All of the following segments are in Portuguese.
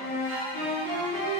Música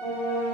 Música